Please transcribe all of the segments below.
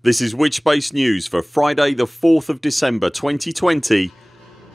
This is Witchbase News for Friday the 4th of December 2020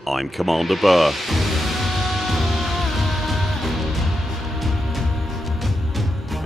I'm Commander Buur.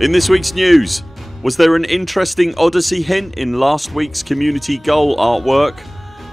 In this weeks news was there an interesting Odyssey hint in last weeks community goal artwork?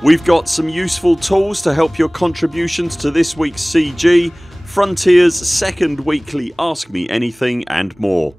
We've got some useful tools to help your contributions to this weeks CG, Frontiers second weekly Ask Me Anything and more.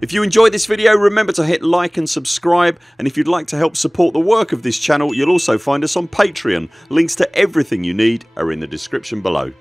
If you enjoyed this video remember to hit like and subscribe and if you'd like to help support the work of this channel you'll also find us on Patreon. Links to everything you need are in the description below.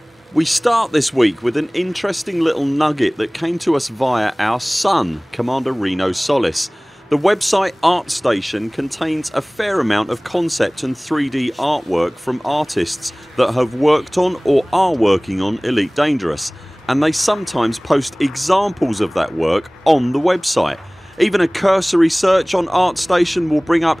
We start this week with an interesting little nugget that came to us via our son Commander Reno Solis. The website ArtStation contains a fair amount of concept and 3D artwork from artists that have worked on or are working on Elite Dangerous and they sometimes post examples of that work on the website. Even a cursory search on ArtStation will bring up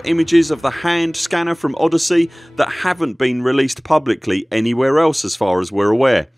images of the hand scanner from Odyssey that haven't been released publicly anywhere else as far as we're aware.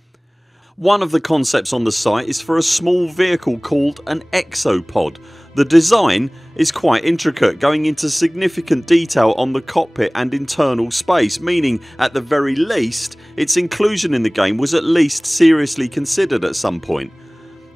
One of the concepts on the site is for a small vehicle called an exopod. The design is quite intricate going into significant detail on the cockpit and internal space meaning at the very least its inclusion in the game was at least seriously considered at some point.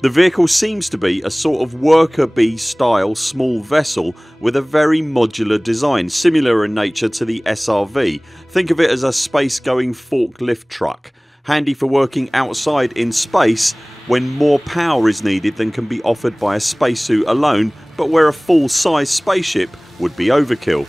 The vehicle seems to be a sort of worker bee style small vessel with a very modular design similar in nature to the SRV. Think of it as a space going forklift truck handy for working outside in space when more power is needed than can be offered by a spacesuit alone but where a full size spaceship would be overkill.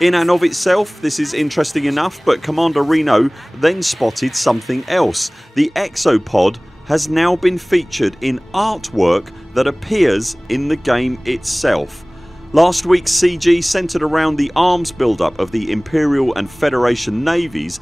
In and of itself this is interesting enough but Commander Reno then spotted something else. The Exopod has now been featured in artwork that appears in the game itself. Last weeks CG centred around the arms build up of the Imperial and Federation navies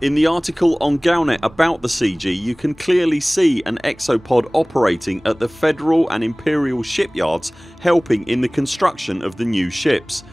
in the article on Galnet about the CG you can clearly see an exopod operating at the Federal and Imperial shipyards helping in the construction of the new ships.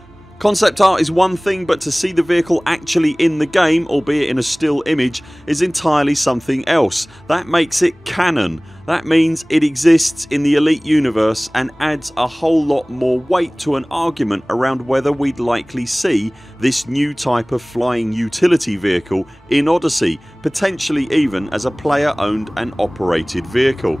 Concept art is one thing but to see the vehicle actually in the game albeit in a still image is entirely something else. That makes it canon that means it exists in the Elite universe and adds a whole lot more weight to an argument around whether we'd likely see this new type of flying utility vehicle in Odyssey potentially even as a player owned and operated vehicle.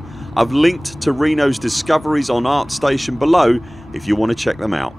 I've linked to Reno's discoveries on ArtStation below if you want to check them out.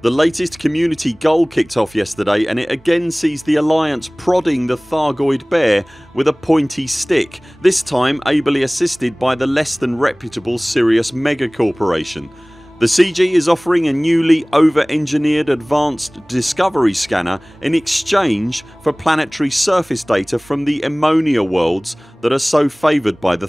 The latest community goal kicked off yesterday and it again sees the Alliance prodding the Thargoid bear with a pointy stick, this time ably assisted by the less than reputable Sirius Mega Corporation. The CG is offering a newly over engineered advanced discovery scanner in exchange for planetary surface data from the ammonia worlds that are so favoured by the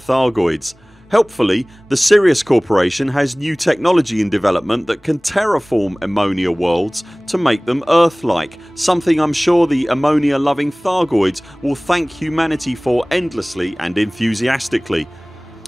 Thargoids. Helpfully the Sirius Corporation has new technology in development that can terraform ammonia worlds to make them Earth-like something I'm sure the ammonia loving Thargoids will thank humanity for endlessly and enthusiastically.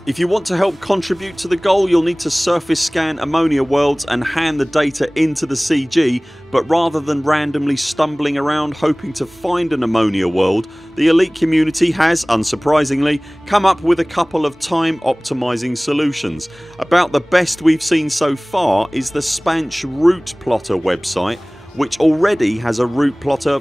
If you want to help contribute to the goal you'll need to surface scan ammonia worlds and hand the data into the CG but rather than randomly stumbling around hoping to find an ammonia world the elite community has, unsurprisingly, come up with a couple of time optimising solutions. About the best we've seen so far is the Spansh Route Plotter website which already has a route plotter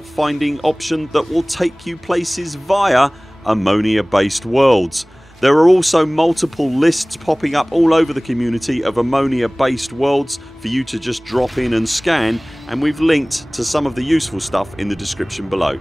finding option that will take you places via ammonia based worlds. There are also multiple lists popping up all over the community of ammonia based worlds for you to just drop in and scan and we've linked to some of the useful stuff in the description below.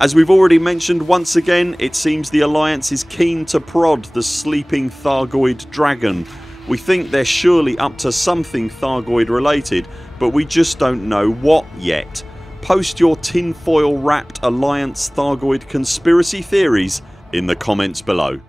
As we've already mentioned once again it seems the Alliance is keen to prod the sleeping Thargoid dragon. We think they're surely up to something Thargoid related but we just don't know what yet. Post your tinfoil wrapped Alliance Thargoid conspiracy theories in the comments below.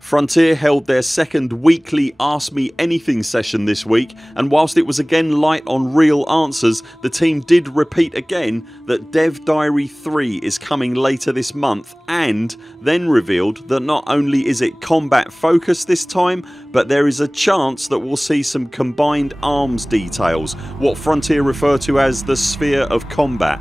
Frontier held their second weekly Ask Me Anything session this week and whilst it was again light on real answers the team did repeat again that Dev Diary 3 is coming later this month and then revealed that not only is it combat focused this time but there is a chance that we'll see some combined arms details what Frontier refer to as the sphere of combat.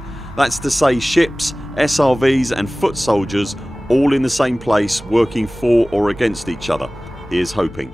That's to say ships, SRVs and foot soldiers all in the same place working for or against each other. Here's hoping.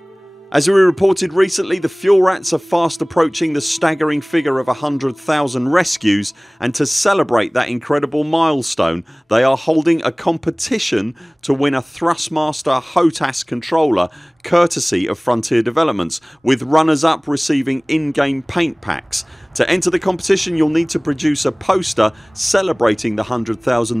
As we reported recently the fuel rats are fast approaching the staggering figure of 100,000 rescues and to celebrate that incredible milestone they are holding a competition to win a Thrustmaster HOTAS controller courtesy of Frontier Developments with runners up receiving in-game paint packs. To enter the competition you'll need to produce a poster celebrating the 100,000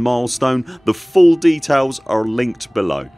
milestone. The full details are linked below.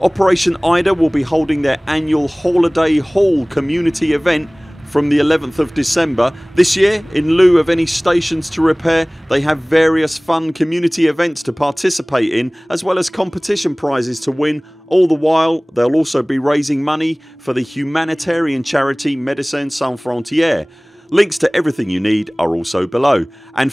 Operation IDA will be holding their annual Hauliday Haul community event from the 11th of December. This year in lieu of any stations to repair they have various fun community events to participate in as well as competition prizes to win. All the while they'll also be raising money for the humanitarian charity Médecins Sans Frontières Links to everything you need are also below. And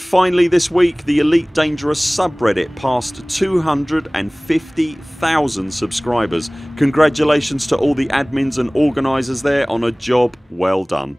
finally this week the Elite Dangerous subreddit passed 250,000 subscribers. Congratulations to all the admins and organisers there on a job well done.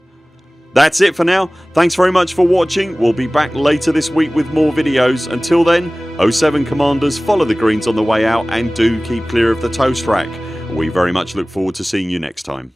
That's it for now. Thanks very much for watching. We'll be back later this week with more videos. Until then 0 7 CMDRs follow the greens on the way out and do keep clear of the toast rack. We very much look forward to seeing you next time.